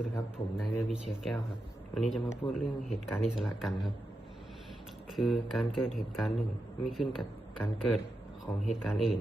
วัสดีครับ ผมนายเรือวิเชียแก้วครับ วันนี้จะมาพูดเรื่องเหตุการณ์อิสระกันครับ คือการเกิดเหตุการณ์หนึ่งไม่ขึ้นกับการเกิดของเหตุการณ์อื่น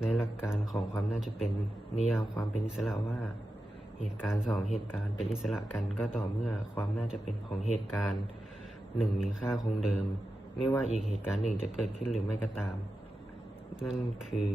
ในหลักการของความน่าจะเป็นนิยามความเป็นอิสระว่า เหตุการณ์สองเหตุการณ์เป็นอิสระกันก็ต่อเมื่อความน่าจะเป็นของเหตุการณ์หนึ่งมีค่าคงเดิม ไม่ว่าอีกเหตุการณ์หนึ่งจะเกิดขึ้นหรือไม่ก็ตาม นั่นคือ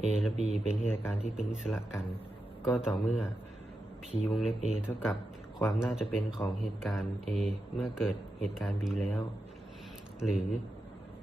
A และ B เป็นเหตุการณ์ที่เป็นอิสระกัน ก็ต่อเมื่อ P วงเล็บ A เท่ากับความน่าจะเป็นของเหตุการณ์ A เมื่อเกิดเหตุการณ์ B แล้ว หรือ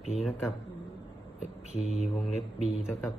P เท่ากับ P วงเล็บ B เท่ากับ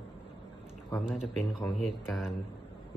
ความน่าจะเป็นของเหตุการณ์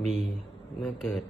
B เมื่อเกิด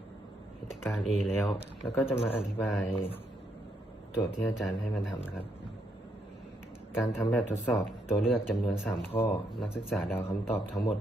เหตุการณ์ A แล้ว แล้วก็จะมาอธิบายโจทย์ที่อาจารย์ให้มันทำนะครับ การทำแบบทดสอบตัวเลือกจำนวน 3 ข้อ นักศึกษาเดาคำตอบทั้งหมด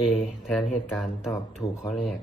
A แทนเหตุการณ์ตอบถูกข้อแรก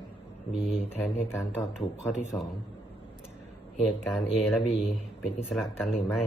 B แทนเหตุการณ์ตอบถูกข้อที่ 2 เหตุการณ์ A และ B เป็นอิสระกันหรือไม่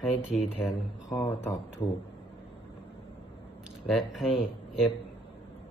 ให้ T แทนข้อตอบถูก และให้ F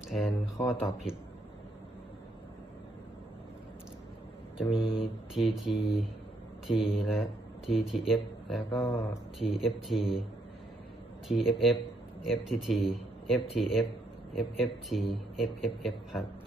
แทนข้อตอบผิด จะมี TT T และ TTF แล้วก็ TFT TFF FTT FTF FFT FFF ครับ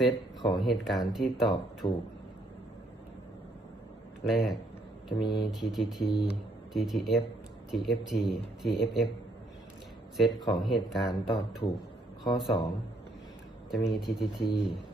เซตของเหตุการณ์ที่ตอบถูก แรกจะมี TTT TTF TFT TFF เซตของเหตุการณ์ตอบถูกข้อ 2 จะมี TTT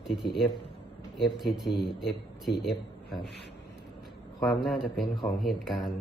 TTF FTT FTF ครับ ความน่าจะเป็นของเหตุการณ์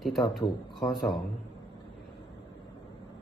ที่ตอบถูกข้อ 2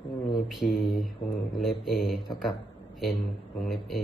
มี p วงเล็บ a เท่ากับ n วงเล็บ a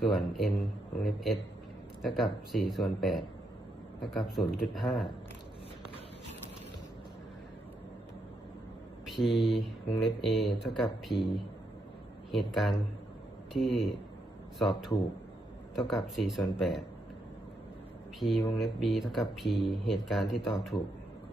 ส่วน n วงเล็บ s เท่ากับ 4 ส่วน 8 เท่ากับ 0.5 p วงเล็บ a เท่ากับ p เหตุการณ์ที่สอบถูก เท่ากับ 4 ส่วน 8 p วงเล็บ b เท่ากับ p เหตุการณ์ที่ตอบถูก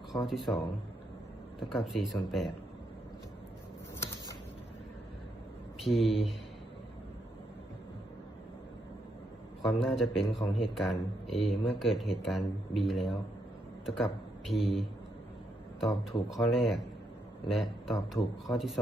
ข้อที่ 2 เท่ากับ 4 ส่วน 8 p ความน่าจะเป็นของเหตุการณ์ A เมื่อเกิดเหตุการณ์ B แล้วเท่ากับ P ตอบถูกข้อแรก และตอบถูกข้อที่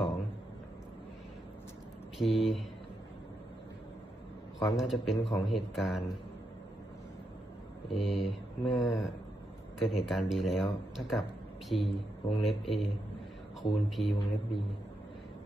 2 P ความน่าจะเป็นของเหตุการณ์ A เมื่อเกิดเหตุการณ์ B แล้วเท่ากับ P วงเล็บ A คูณ P วงเล็บ B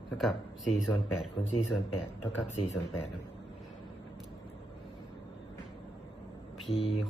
เท่ากับ 4 ส่วน 8 คูณ 4 ส่วน 8 เท่ากับ 4 ส่วน8ครับ P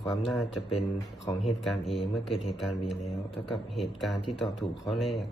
ความน่าจะเป็นของเหตุการณ์ A เมื่อเกิดเหตุการณ์ B แล้ว เท่ากับเหตุการณ์ที่ตอบถูกข้อแรก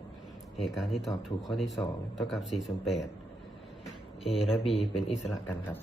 เหตุการณ์ที่ตอบถูกข้อที่ 2 เท่ากับ 4 ส่วน 8 A และ B เป็นอิสระกันครับ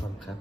ขอบคุณครับ